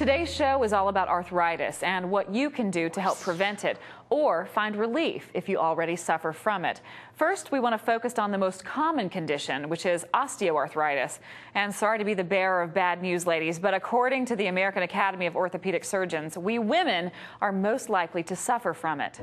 Today's show is all about arthritis and what you can do to help prevent it or find relief if you already suffer from it. First, we want to focus on the most common condition, which is osteoarthritis. And sorry to be the bearer of bad news, ladies, but according to the American Academy of Orthopedic Surgeons, we women are most likely to suffer from it.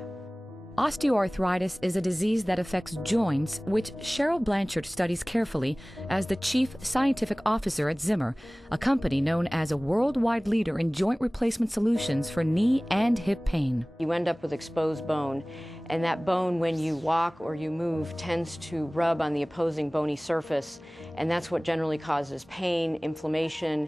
Osteoarthritis is a disease that affects joints, which Cheryl Blanchard studies carefully as the chief scientific officer at Zimmer, a company known as a worldwide leader in joint replacement solutions for knee and hip pain. You end up with exposed bone and that bone, when you walk or you move, tends to rub on the opposing bony surface, and that's what generally causes pain, inflammation,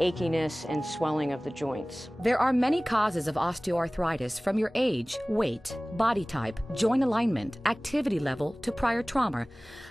achiness, and swelling of the joints. There are many causes of osteoarthritis from your age, weight, body type, joint alignment, activity level to prior trauma,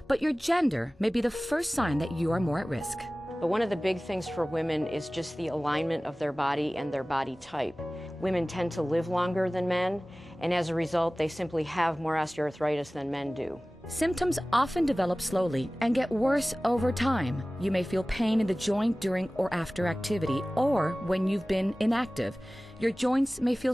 but your gender may be the first sign that you are more at risk. But one of the big things for women is just the alignment of their body and their body type. Women tend to live longer than men, and as a result, they simply have more osteoarthritis than men do. Symptoms often develop slowly and get worse over time. You may feel pain in the joint during or after activity, or when you've been inactive. Your joints may feel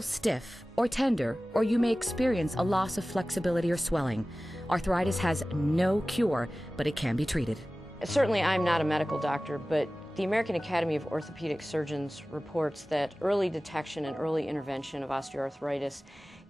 stiff or tender, or you may experience a loss of flexibility or swelling. Arthritis has no cure, but it can be treated. Certainly, I'm not a medical doctor, but the American Academy of Orthopedic Surgeons reports that early detection and early intervention of osteoarthritis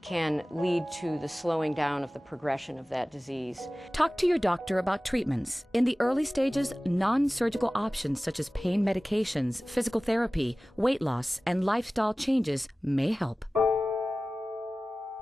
can lead to the slowing down of the progression of that disease. Talk to your doctor about treatments. In the early stages, non surgical options such as pain medications, physical therapy, weight loss, and lifestyle changes may help.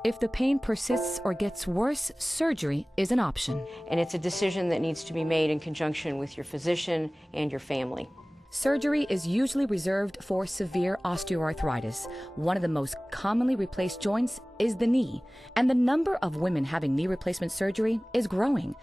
If the pain persists or gets worse, surgery is an option. And it's a decision that needs to be made in conjunction with your physician and your family. Surgery is usually reserved for severe osteoarthritis. One of the most commonly replaced joints is the knee, and the number of women having knee replacement surgery is growing.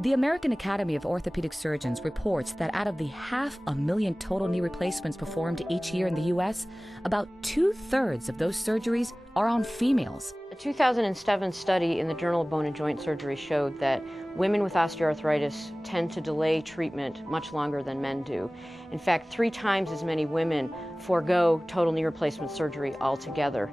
The American Academy of Orthopedic Surgeons reports that out of the half a million total knee replacements performed each year in the U.S., about two thirds of those surgeries are on females. A 2007 study in the Journal of Bone and Joint Surgery showed that women with osteoarthritis tend to delay treatment much longer than men do. In fact, three times as many women forego total knee replacement surgery altogether.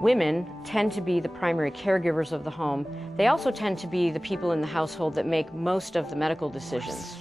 Women tend to be the primary caregivers of the home. They also tend to be the people in the household that make most of the medical decisions.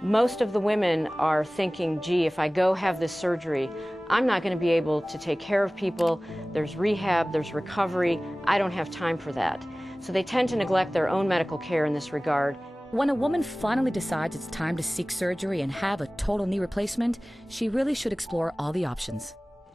Most of the women are thinking, gee, if I go have this surgery, I'm not going to be able to take care of people. There's rehab, there's recovery. I don't have time for that. So they tend to neglect their own medical care in this regard. When a woman finally decides it's time to seek surgery and have a total knee replacement, she really should explore all the options.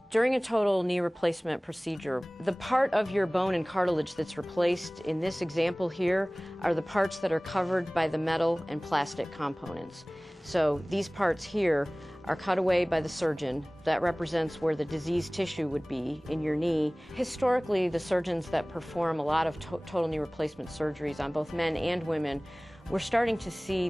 During a total knee replacement procedure, the part of your bone and cartilage that's replaced in this example here are the parts that are covered by the metal and plastic components. So these parts here are cut away by the surgeon. That represents where the diseased tissue would be in your knee. Historically, the surgeons that perform a lot of to total knee replacement surgeries on both men and women we're starting to see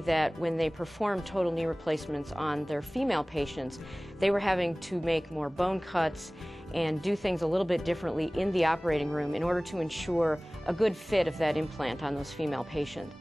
that when they perform total knee replacements on their female patients, they were having to make more bone cuts and do things a little bit differently in the operating room in order to ensure a good fit of that implant on those female patients.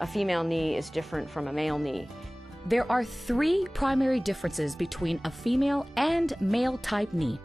A female knee is different from a male knee. There are three primary differences between a female and male type knee.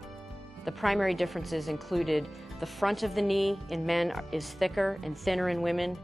The primary differences included the front of the knee in men is thicker and thinner in women,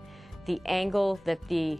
the angle that the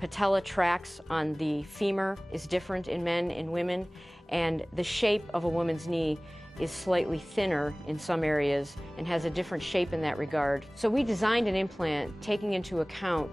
patella tracks on the femur is different in men and women, and the shape of a woman's knee is slightly thinner in some areas and has a different shape in that regard. So we designed an implant taking into account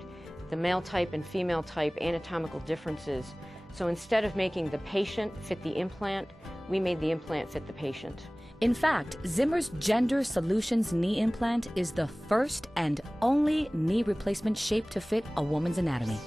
the male type and female type anatomical differences. So instead of making the patient fit the implant, we made the implant fit the patient. In fact, Zimmer's Gender Solutions knee implant is the first and only knee replacement shaped to fit a woman's anatomy.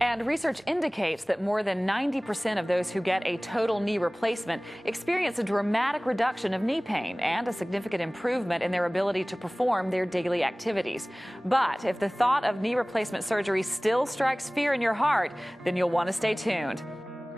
And research indicates that more than 90% of those who get a total knee replacement experience a dramatic reduction of knee pain and a significant improvement in their ability to perform their daily activities. But if the thought of knee replacement surgery still strikes fear in your heart, then you'll want to stay tuned.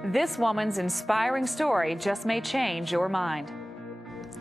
This woman's inspiring story just may change your mind.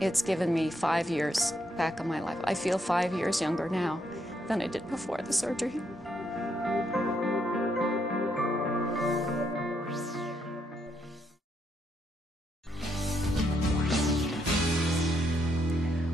It's given me five years back of my life. I feel five years younger now than I did before the surgery.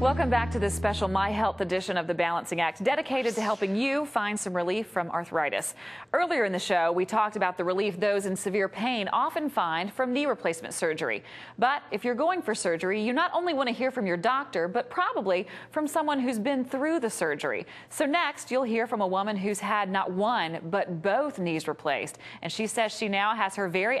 Welcome back to this special My Health edition of the Balancing Act, dedicated to helping you find some relief from arthritis. Earlier in the show, we talked about the relief those in severe pain often find from knee replacement surgery. But if you're going for surgery, you not only want to hear from your doctor, but probably from someone who's been through the surgery. So next, you'll hear from a woman who's had not one, but both knees replaced. And she says she now has her very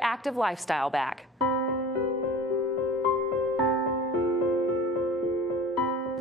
active lifestyle back.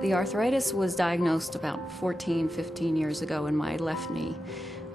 The arthritis was diagnosed about 14, 15 years ago in my left knee.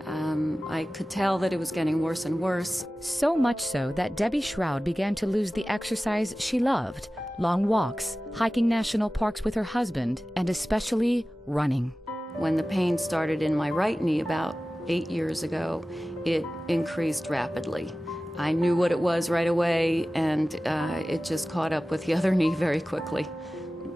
Um, I could tell that it was getting worse and worse. So much so that Debi Stroud began to lose the exercise she loved long walks, hiking national parks with her husband, and especially running. When the pain started in my right knee about eight years ago, it increased rapidly. I knew what it was right away, and uh, it just caught up with the other knee very quickly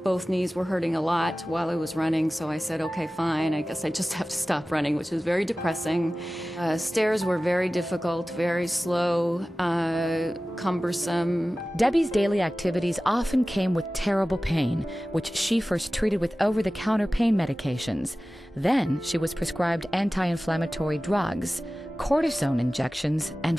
both knees were hurting a lot while I was running, so I said, okay, fine, I guess I just have to stop running, which was very depressing. Uh, stairs were very difficult, very slow, uh, cumbersome. Debi's daily activities often came with terrible pain, which she first treated with over the counter pain medications. Then she was prescribed anti inflammatory drugs, cortisone injections, and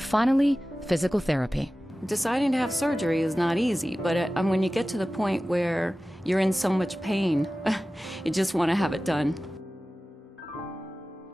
finally, physical therapy. Deciding to have surgery is not easy, but uh, when you get to the point where you're in so much pain. you just want to have it done.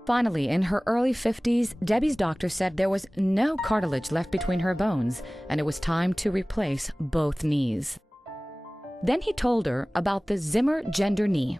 Finally, in her early 50s, Debi's doctor said there was no cartilage left between her bones and it was time to replace both knees. Then he told her about the Zimmer gender knee.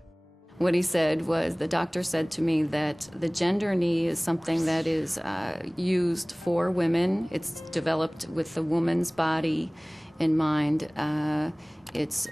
What he said was the doctor said to me that the gender knee is something that is uh, used for women. It's developed with the woman's body in mind. Uh, it's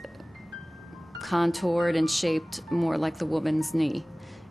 contoured and shaped more like the woman's knee.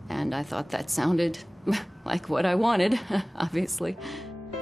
And I thought that sounded like what I wanted, obviously.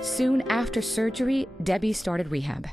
Soon after surgery, Debi started rehab.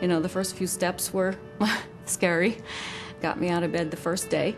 You know, the first few steps were scary. Got me out of bed the first day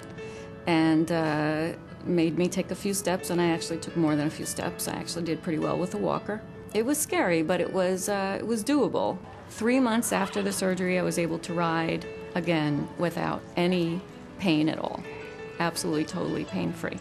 and uh, made me take a few steps, and I actually took more than a few steps. I actually did pretty well with a walker. It was scary, but it was, uh, it was doable. Three months after the surgery, I was able to ride again without any pain at all. Absolutely, totally pain free.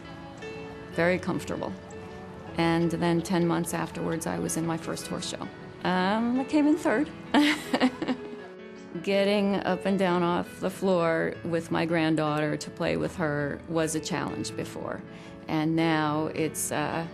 Very comfortable. And then 10 months afterwards, I was in my first horse show. Um, I came in third. Getting up and down off the floor with my granddaughter to play with her was a challenge before. And now it's, uh,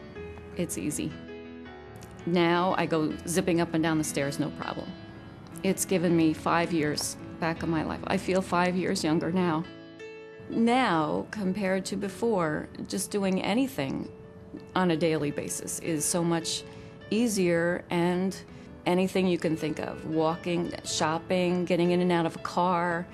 it's easy. Now I go zipping up and down the stairs, no problem. It's given me five years back of my life. I feel five years younger now. Now, compared to before, just doing anything on a daily basis is so much easier and anything you can think of walking, shopping, getting in and out of a car,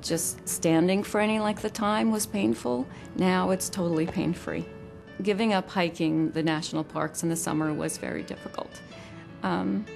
just standing for any length of time was painful. Now it's totally pain free giving up hiking the national parks in the summer was very difficult. Um,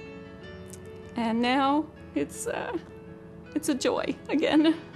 and now it's, uh, it's a joy again.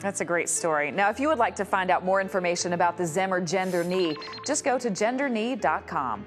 That's a great story. Now, if you would like to find out more information about the Zimmer Gender Knee, just go to genderknee.com.